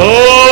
Oh!